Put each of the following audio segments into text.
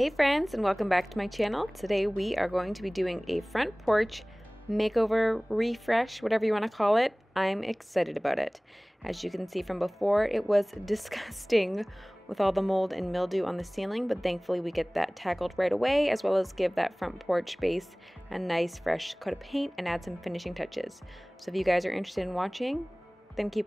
Hey friends and welcome back to my channel. Today we are going to be doing a front porch makeover, refresh, whatever you want to call it. I'm excited about it. As you can see from before, it was disgusting with all the mold and mildew on the ceiling, but thankfully we get that tackled right away, as well as give that front porch base a nice fresh coat of paint and add some finishing touches. So if you guys are interested in watching, then keep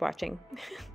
watching.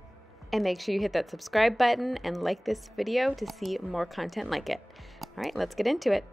and make sure you hit that subscribe button and like this video to see more content like it. All right, let's get into it.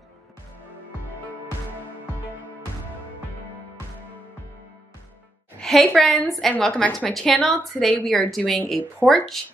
Hey friends, and welcome back to my channel. Today we are doing a porch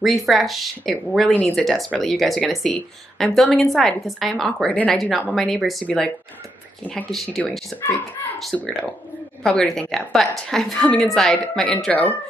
refresh. It really needs it desperately. You guys are gonna see. I'm filming inside because I am awkward and I do not want my neighbors to be like, what the freaking heck is she doing? She's a freak, she's a weirdo. Probably already think that, but I'm filming inside my intro.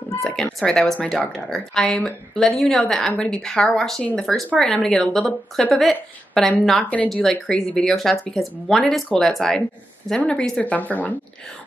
One second. Sorry, that was my dog daughter. I'm letting you know that I'm going to be power washing the first part and I'm going to get a little clip of it, but I'm not going to do like crazy video shots because one, it is cold outside. Has anyone ever used their thumb for one?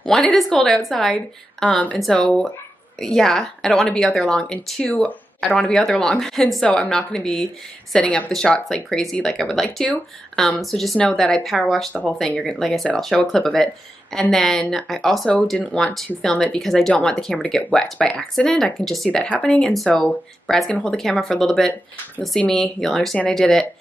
One, it is cold outside. Um, and so yeah, I don't want to be out there long. And two, I don't want to be out there long. And so I'm not going to be setting up the shots like crazy like I would like to. Um, so just know that I power washed the whole thing. You're gonna, like I said, I'll show a clip of it. And then I also didn't want to film it because I don't want the camera to get wet by accident. I can just see that happening. And so Brad's going to hold the camera for a little bit. You'll see me. You'll understand I did it.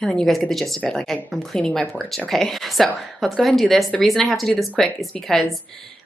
And then you guys get the gist of it. Like I, I'm cleaning my porch. Okay. So let's go ahead and do this. The reason I have to do this quick is because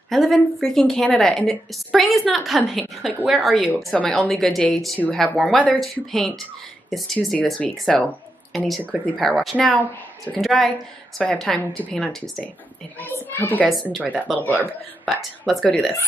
I live in freaking Canada and it, spring is not coming. Like, where are you? So my only good day to have warm weather to paint is Tuesday this week. So I need to quickly power wash now so it can dry so I have time to paint on Tuesday. Anyways, hope you guys enjoyed that little blurb, but let's go do this.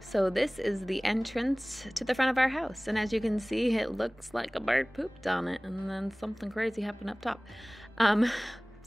So this is the entrance to the front of our house. And as you can see, it looks like a bird pooped on it and then something crazy happened up top. Um,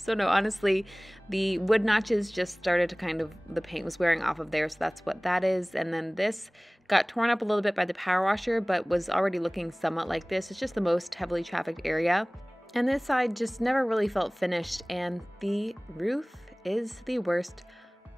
so no, honestly, the wood notches just started to kind of, the paint was wearing off of there, so that's what that is. And then this got torn up a little bit by the power washer, but was already looking somewhat like this. It's just the most heavily trafficked area. And this side just never really felt finished, and the roof is the worst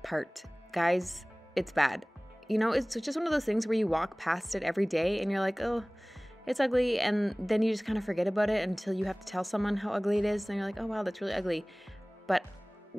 part. Guys, it's bad. You know, it's just one of those things where you walk past it every day and you're like, oh, it's ugly and then you just kind of forget about it until you have to tell someone how ugly it is and you're like oh wow that's really ugly. But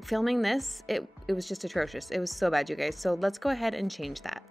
filming this it, it was just atrocious. It was so bad you guys. So let's go ahead and change that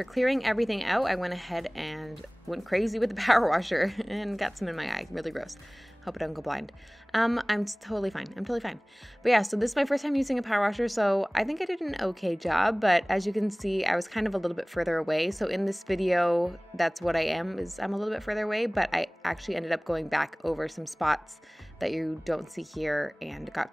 For clearing everything out, I went ahead and went crazy with the power washer and got some in my eye. Really gross. Hope I don't go blind. Um, I'm totally fine. I'm totally fine. But yeah, so this is my first time using a power washer, so I think I did an okay job, but as you can see, I was kind of a little bit further away. So in this video, that's what I am, is I'm a little bit further away, but I actually ended up going back over some spots that you don't see here and got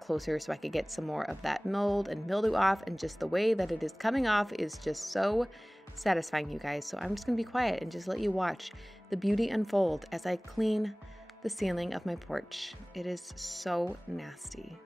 closer so I could get some more of that mold and mildew off and just the way that it is coming off is just so satisfying you guys. So I'm just gonna be quiet and just let you watch the beauty unfold as I clean the ceiling of my porch. It is so nasty.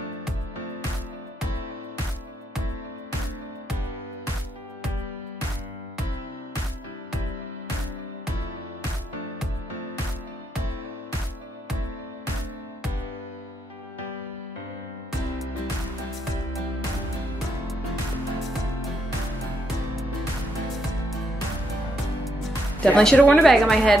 Definitely should have worn a bag on my head.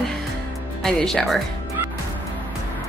I need a shower.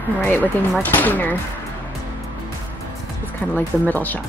All right, looking much cleaner. It's kind of like the middle shot.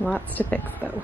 Lots to fix though.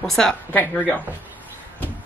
What's up? Okay, here we go.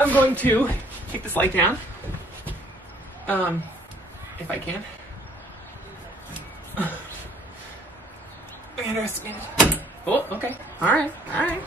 I'm going to take this light down. Um, if I can. I underestimated. Oh, okay. All right, all right.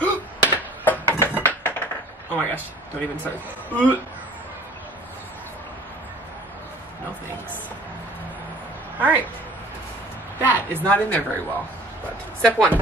oh my gosh, don't even start. No thanks. All right, that is not in there very well, but step one.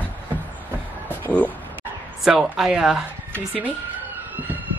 So I, uh, can you see me?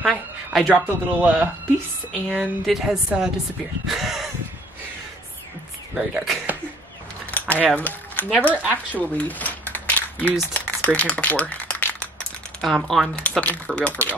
Hi. I dropped a little uh, piece and it has uh, disappeared. it's very dark. I have never actually used spray paint before um, on something for real, for real.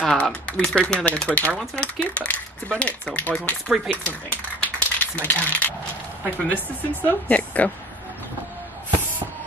Um, we spray painted like a toy car once when I was a kid, but that's about it. So I always want to spray paint something. It's my time. Like from this distance though? Yeah, go.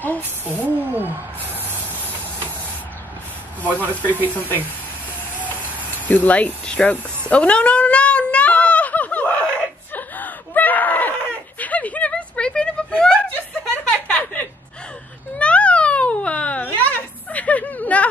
Oh. oh. I've always wanted to spray paint something. Do light strokes. Oh, no, no, no, no, no! What? Brad! Have you never spray painted before? I just said I hadn't. No! Yes. no!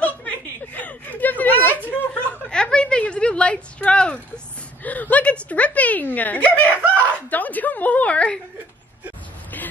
Help me. You have to What do did I do wrong? everything. You have to do light strokes. Look, it's dripping. Give me a call. Don't do more.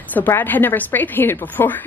So Brad had never spray painted before.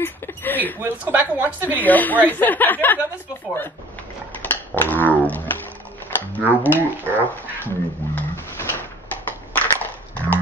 Wait, wait, let's go back and watch the video where I said I've never done this before. I have never actually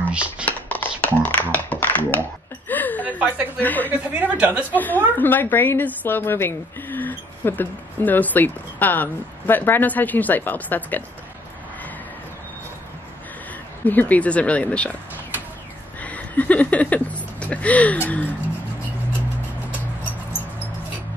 used spray paint before. And then five seconds later, Courtney goes, "Have you never done this before?" My brain is slow moving with the no sleep. Um, but Brad knows how to change light bulbs. That's good. Your face isn't really in the shot.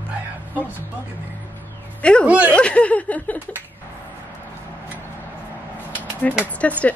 I have almost a bug in there. Ew. Alright, let's test it.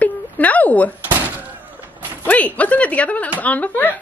Bing. No! Wait, wasn't it the other one that was on before? Yeah,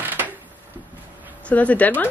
So that's a dead one?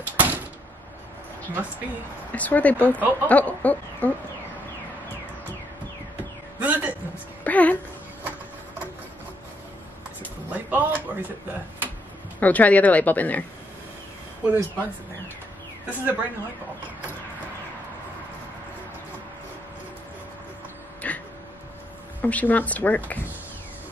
must be. I swear they both. Oh, oh, oh, oh, oh. No, no, no, I'm just kidding. Brad. Is it the light bulb or is it the? I'll try the other light bulb in there. Well, there's bugs in there. This is a brand new light bulb. Oh, she wants to work.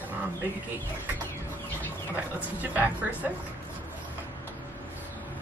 Come on, baby cake. All right, let's switch it back for a sec.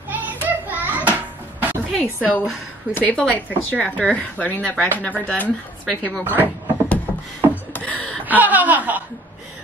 Hey, is there bugs? okay, so we saved the light fixture after learning that Brad had never done spray paint before.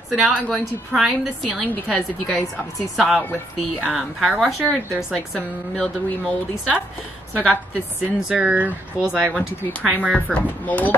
So now I'm going to prime the ceiling because if you guys obviously saw with the um, power washer, there's like some mildewy, moldy stuff. So I got this Zinsser Bullseye 123 primer for mold.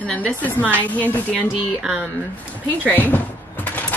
And then this is my handy dandy um, paint tray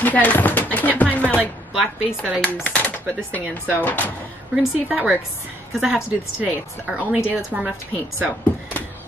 because I can't find my like black base that I use to put this thing in. So we're gonna see if that works because I have to do this today. It's our only day that's warm enough to paint. So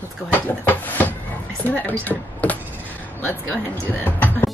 let's go ahead and do this. I say that every time. Let's go ahead and do this.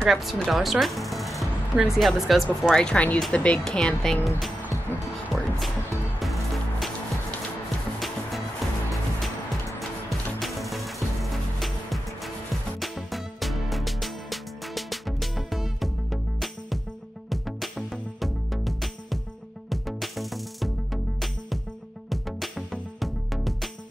I got this from the dollar store. We're gonna see how this goes before I try and use the big can thing.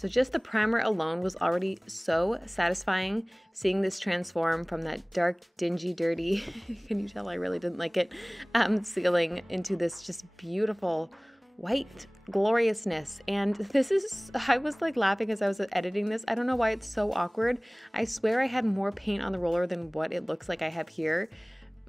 So just the primer alone was already so satisfying seeing this transform from that dark, dingy, dirty, can you tell I really didn't like it, um, ceiling into this just beautiful white gloriousness. And this is, I was like laughing as I was editing this. I don't know why it's so awkward. I swear I had more paint on the roller than what it looks like I have here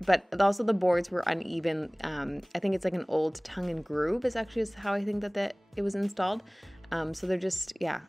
but also the boards were uneven. Um, I think it's like an old tongue and groove is actually how I think that, that it was installed. Um, so they're just, yeah,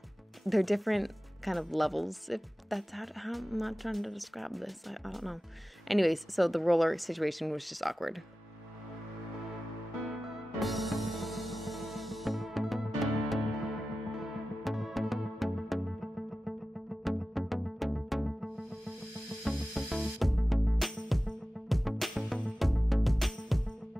they're different kind of levels. If that's how, how I'm not trying to describe this. I, I don't know. Anyways, so the roller situation was just awkward.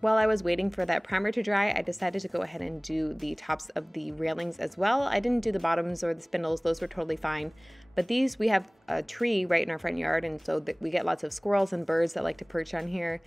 While I was waiting for that primer to dry, I decided to go ahead and do the tops of the railings as well. I didn't do the bottoms or the spindles, those were totally fine. But these, we have a tree right in our front yard, and so we get lots of squirrels and birds that like to perch on here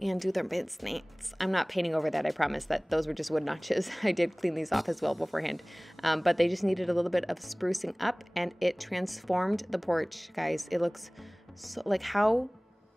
and do their business. I'm not painting over that, I promise that those were just wood notches. I did clean these off as well beforehand. Um, but they just needed a little bit of sprucing up and it transformed the porch, guys. It looks so, like how,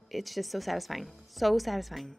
it's just so satisfying. So satisfying.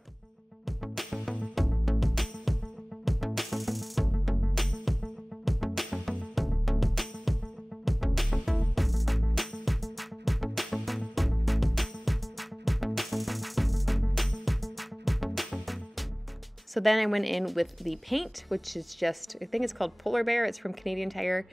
So then I went in with the paint, which is just, I think it's called Polar Bear. It's from Canadian Tire,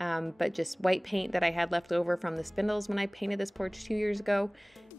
um, but just white paint that I had left over from the spindles when I painted this porch two years ago.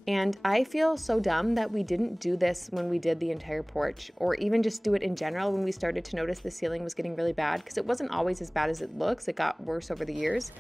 And I feel so dumb that we didn't do this when we did the entire porch, or even just do it in general when we started to notice the ceiling was getting really bad, because it wasn't always as bad as it looks. It got worse over the years.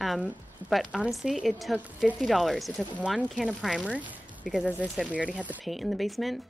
Um, but honestly, it took $50. It took one can of primer, because as I said, we already had the paint in the basement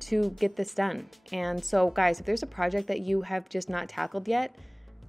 to get this done. And so guys, if there's a project that you have just not tackled yet,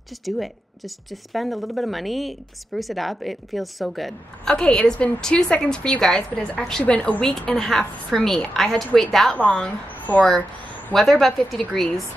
just do it. Just just spend a little bit of money, spruce it up. It feels so good. Okay, it has been two seconds for you guys, but it's actually been a week and a half for me. I had to wait that long for weather above 50 degrees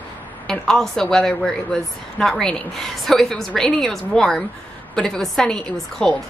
and also weather where it was not raining. So if it was raining, it was warm, but if it was sunny, it was cold.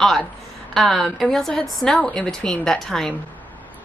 Odd. Um, and we also had snow in between that time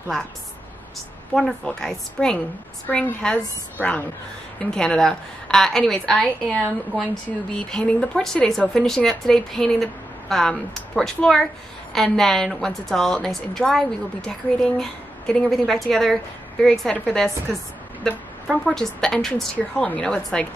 lapse Just wonderful, guys. Spring. Spring has sprung in Canada. Uh, anyways, I am going to be painting the porch today. So finishing up today, painting the um, porch floor. And then once it's all nice and dry, we will be decorating, getting everything back together. Very excited for this because the front porch is the entrance to your home. You know, it's like,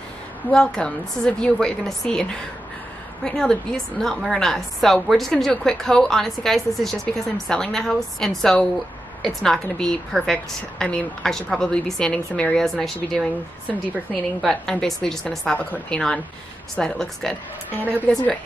welcome. This is a view of what you're to see. And right now the view's not very nice. So we're just to do a quick coat. Honestly, guys, this is just because I'm selling the house. And so it's not going to be perfect. I mean, I should probably be sanding some areas and I should be doing some deeper cleaning, but I'm basically just going to slap a coat of paint on so that it looks good. And I hope you guys enjoy.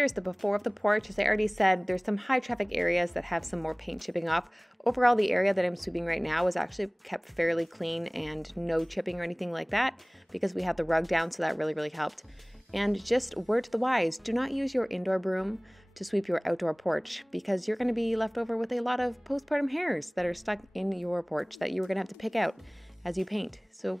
here's the before of the porch. As I already said, there's some high traffic areas that have some more paint chipping off. Overall, the area that I'm sweeping right now is actually kept fairly clean and no chipping or anything like that because we have the rug down, so that really, really helped. And just word to the wise, do not use your indoor broom to sweep your outdoor porch because you're gonna be left over with a lot of postpartum hairs that are stuck in your porch that you are gonna have to pick out as you paint. So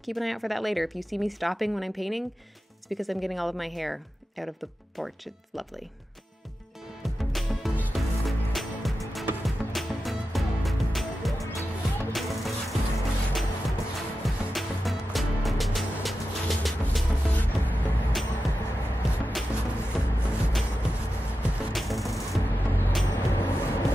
keep an eye out for that later. If you see me stopping when I'm painting, it's because I'm getting all of my hair out of the porch. It's lovely.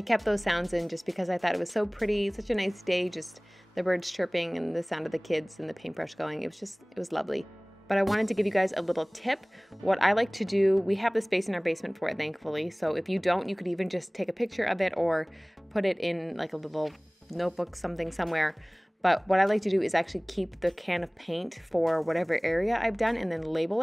I kept those sounds in just because I thought it was so pretty, such a nice day, just the birds chirping and the sound of the kids and the paintbrush going. It was just, it was lovely. But I wanted to give you guys a little tip. What I like to do, we have the space in our basement for it, thankfully. So if you don't, you could even just take a picture of it or put it in like a little notebook, something somewhere. But what I like to do is actually keep the can of paint for whatever area I've done and then label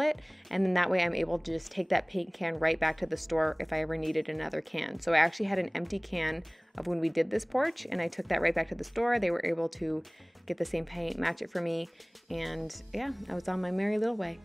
it. And then that way I'm able to just take that paint can right back to the store if I ever needed another can. So I actually had an empty can of when we did this porch and I took that right back to the store. They were able to get the same paint, match it for me. And yeah, I was on my merry little way.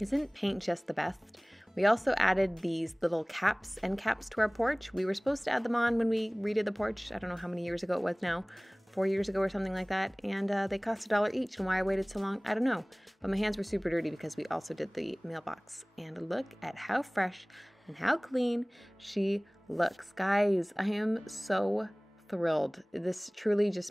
Isn't paint just the best? We also added these little caps and caps to our porch. We were supposed to add them on when we redid the porch. I don't know how many years ago it was now, four years ago or something like that. And uh, they cost a dollar each. And why I waited so long, I don't know. But my hands were super dirty because we also did the mailbox. And look at how fresh and how clean she looks. Guys, I am so thrilled. This truly just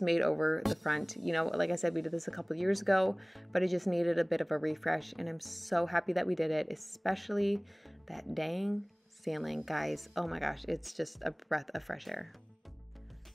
made over the front. You know, like I said, we did this a couple years ago, but it just needed a bit of a refresh. And I'm so happy that we did it, especially that dang ceiling. Guys, oh my gosh, it's just a breath of fresh air.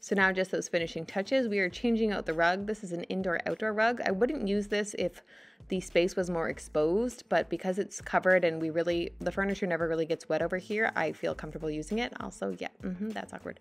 So now just those finishing touches, we are changing out the rug. This is an indoor outdoor rug. I wouldn't use this if the space was more exposed, but because it's covered and we really, the furniture never really gets wet over here, I feel comfortable using it. Also, yeah, mm -hmm, that's awkward.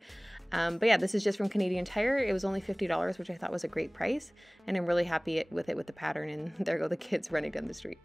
Um, but yeah, this is just from Canadian Tire. It was only $50, which I thought was a great price. And I'm really happy with it with the pattern. And there go the kids running down the street.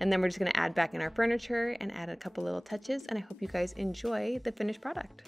And then we're just gonna add back in our furniture and add a couple little touches. And I hope you guys enjoy the finished product.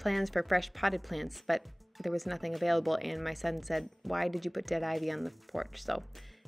Plans for fresh potted plants, but there was nothing available, and my son said, Why did you put dead ivy on the porch? So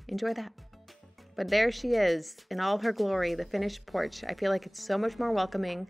enjoy that. But there she is in all her glory, the finished porch. I feel like it's so much more welcoming,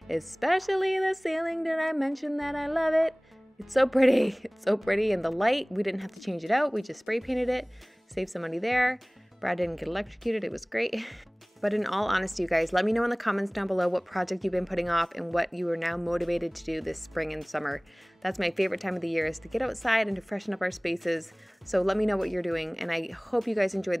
especially the ceiling. Did I mention that I love it? It's so pretty. It's so pretty. And the light, we didn't have to change it out. We just spray painted it, saved some money there. Brad didn't get electrocuted. It was great. But in all honesty, you guys, let me know in the comments down below what project you've been putting off and what you are now motivated to do this spring and summer. That's my favorite time of the year is to get outside and to freshen up our spaces. So let me know what you're doing and I hope you guys enjoyed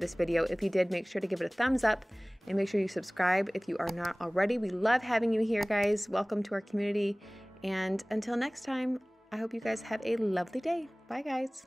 this video. If you did, make sure to give it a thumbs up and make sure you subscribe if you are not already. We love having you here, guys. Welcome to our community. And until next time, I hope you guys have a lovely day. Bye, guys.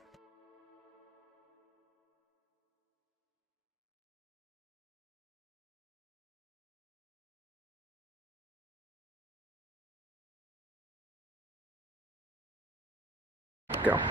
Go. Am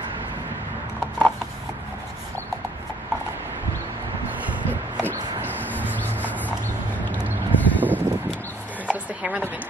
I supposed to hammer the in?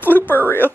Blooper reel.